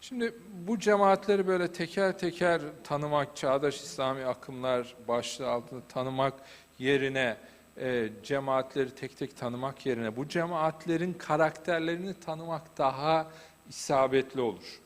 Şimdi bu cemaatleri böyle teker teker tanımak, çağdaş İslami akımlar başlığı altında tanımak yerine, e, cemaatleri tek tek tanımak yerine bu cemaatlerin karakterlerini tanımak daha isabetli olur.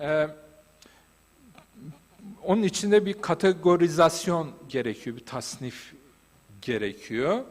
E, onun içinde bir kategorizasyon gerekiyor, bir tasnif gerekiyor.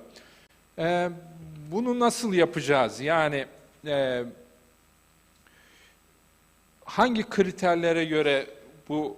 E, bunu nasıl yapacağız? Yani e, hangi kriterlere göre bu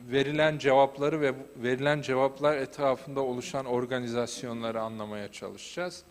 verilen cevapları ve verilen cevaplar etrafında oluşan organizasyonları anlamaya çalışacağız.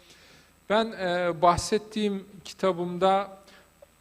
Ben e, bahsettiğim kitabımda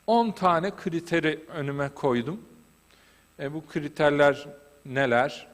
10 tane kriteri önüme koydum. E, bu kriterler neler?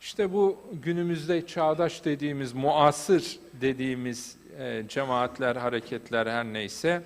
İşte bu günümüzde çağdaş dediğimiz, muasır dediğimiz e, cemaatler, hareketler her neyse,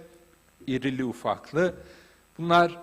irili ufaklı. Bunlar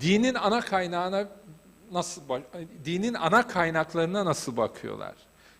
dinin ana kaynağına nasıl dinin ana kaynaklarına nasıl bakıyorlar?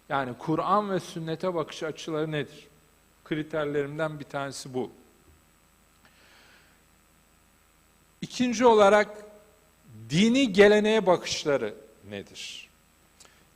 Yani Kur'an ve sünnete bakış açıları nedir? Kriterlerimden bir tanesi bu. İkinci olarak dini geleneğe bakışları nedir?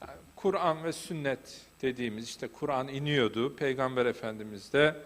Yani Kur'an ve sünnet dediğimiz işte Kur'an iniyordu. Peygamber Efendimiz de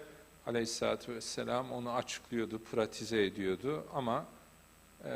aleyhissalatü vesselam onu açıklıyordu, pratize ediyordu ama e,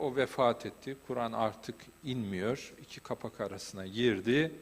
o vefat etti. Kur'an artık inmiyor. İki kapak arasına girdi.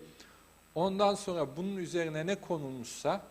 Ondan sonra bunun üzerine ne konulmuşsa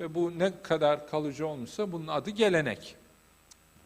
ve bu ne kadar kalıcı olmuşsa bunun adı gelenek.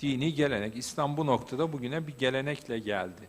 Dini gelenek. İslam bu noktada bugüne bir gelenekle geldi.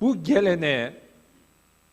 Bu geleneğe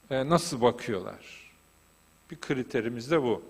e, nasıl bakıyorlar? Bir kriterimiz de bu.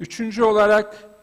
Üçüncü olarak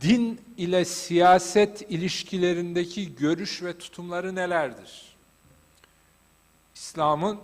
din ile siyaset ilişkilerindeki görüş ve tutumları nelerdir? İslam'ın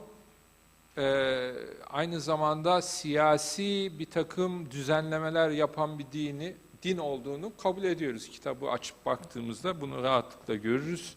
e, aynı zamanda siyasi bir takım düzenlemeler yapan bir dini, din olduğunu kabul ediyoruz. Kitabı açıp baktığımızda bunu rahatlıkla görürüz.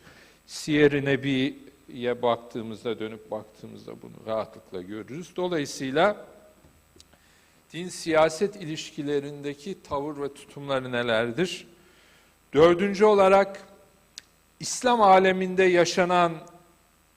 Siyer-i Nebi'ye baktığımızda, dönüp baktığımızda bunu rahatlıkla görürüz. Dolayısıyla din siyaset ilişkilerindeki tavır ve tutumları nelerdir? Dördüncü olarak İslam aleminde yaşanan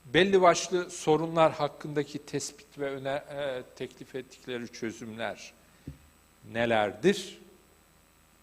belli başlı sorunlar hakkındaki tespit ve öne, e, teklif ettikleri çözümler nelerdir?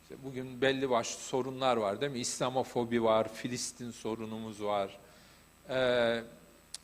İşte bugün belli başlı sorunlar var değil mi? İslamofobi var, Filistin sorunumuz var, e,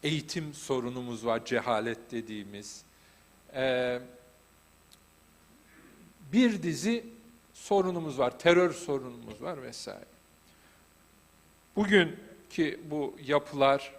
eğitim sorunumuz var, cehalet dediğimiz. E, bir dizi sorunumuz var, terör sorunumuz var vesaire. Bugünkü bu yapılar,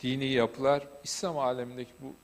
dini yapılar, İslam alemindeki bu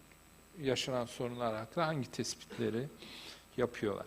yaşanan sorunlar hakkında hangi tespitleri yapıyorlar?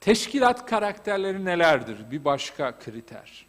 Teşkilat karakterleri nelerdir? Bir başka kriter.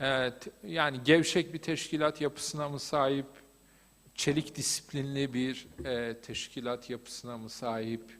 Evet, yani gevşek bir teşkilat yapısına mı sahip, çelik disiplinli bir e, teşkilat yapısına mı sahip,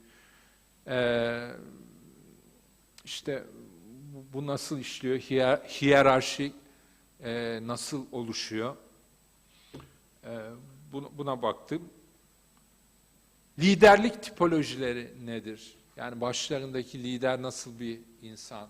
ee, işte bu nasıl işliyor, Hiyer, hiyerarşi e, nasıl oluşuyor, e, buna baktım. Liderlik tipolojileri nedir? Yani başlarındaki lider nasıl bir insan?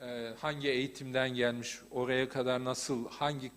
Ee, hangi eğitimden gelmiş, oraya kadar nasıl, hangi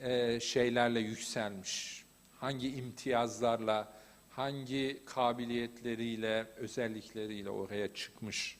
e, şeylerle yükselmiş, hangi imtiyazlarla, hangi kabiliyetleriyle, özellikleriyle oraya çıkmış.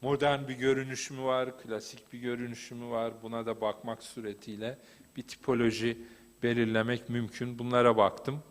Modern bir görünüş mü var, klasik bir görünüş mü var? Buna da bakmak suretiyle bir tipoloji belirlemek mümkün. Bunlara baktım.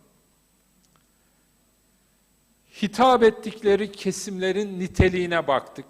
Hitap ettikleri kesimlerin niteliğine baktık.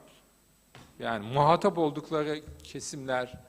Yani muhatap oldukları kesimler,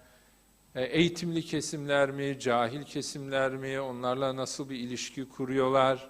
e, eğitimli kesimler mi, cahil kesimler mi, onlarla nasıl bir ilişki kuruyorlar,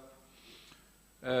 e,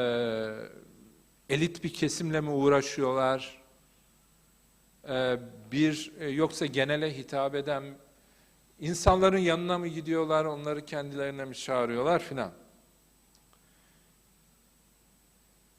elit bir kesimle mi uğraşıyorlar? E, bir e, yoksa genele hitap eden insanların yanına mı gidiyorlar, onları kendilerine mi çağırıyorlar filan?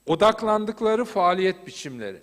Odaklandıkları faaliyet biçimleri.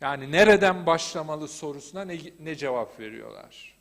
Yani nereden başlamalı sorusuna ne, ne cevap veriyorlar?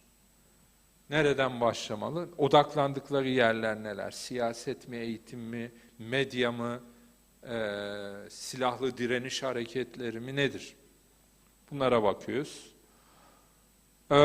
Nereden başlamalı? Odaklandıkları yerler neler? Siyaset mi, eğitim mi, medya mı, e, silahlı direniş hareketleri mi nedir? Bunlara bakıyoruz. E,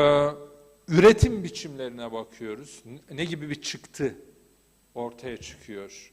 üretim biçimlerine bakıyoruz. Ne gibi bir çıktı ortaya çıkıyor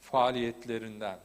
faaliyetlerinden.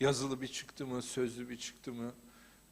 Yazılı bir çıktı mı, sözlü bir çıktı mı?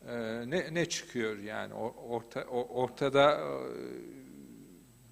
Ee, ne, ne çıkıyor yani orta, ortada e,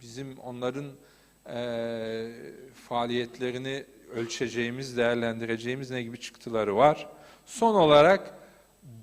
bizim onların e, faaliyetlerini ölçeceğimiz, değerlendireceğimiz ne gibi çıktıları var. Son olarak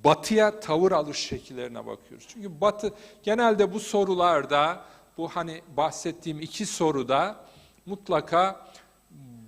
batıya tavır alış şekillerine bakıyoruz. Çünkü batı genelde bu sorularda bu hani bahsettiğim iki soruda mutlaka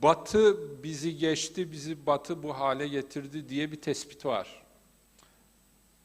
batı bizi geçti, bizi batı bu hale getirdi diye bir tespit var.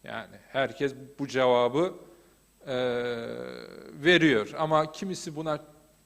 Yani herkes bu cevabı e, veriyor ama kimisi buna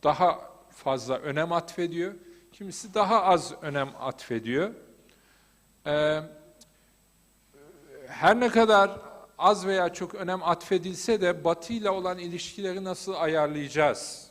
daha fazla önem atfediyor, kimisi daha az önem atfediyor. E, her ne kadar az veya çok önem atfedilse de Batı ile olan ilişkileri nasıl ayarlayacağız?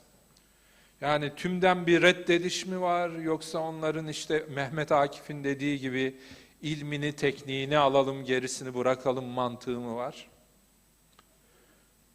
Yani tümden bir reddediş mi var yoksa onların işte Mehmet Akif'in dediği gibi ilmini, tekniğini alalım gerisini bırakalım mantığı mı var?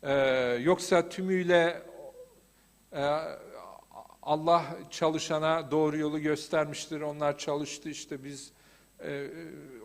Ee, yoksa tümüyle e, Allah çalışana doğru yolu göstermiştir, onlar çalıştı işte biz e,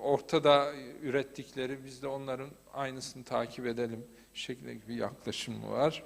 ortada ürettikleri biz de onların aynısını takip edelim şeklinde bir yaklaşım mı var?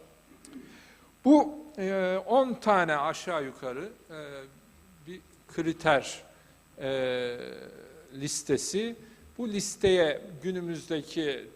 Bu 10 tane aşağı yukarı e, bir kriter e, listesi. Bu listeye günümüzdeki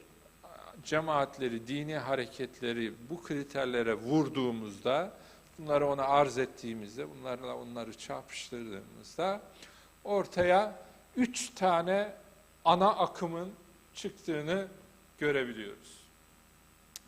cemaatleri, dini hareketleri bu kriterlere vurduğumuzda, bunları ona arz ettiğimizde, bunlarla onları çarpıştırdığımızda ortaya üç tane ana akımın çıktığını görebiliyoruz.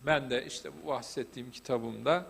Ben de işte bu bahsettiğim kitabımda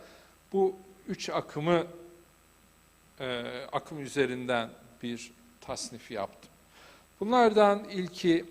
bu üç akımı e, akım üzerinden bir tasnif yaptım. Bunlardan ilki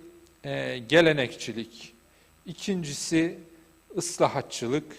e, gelenekçilik, ikincisi ıslahatçılık,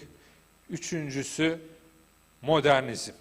üçüncüsü modernizm.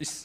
İslam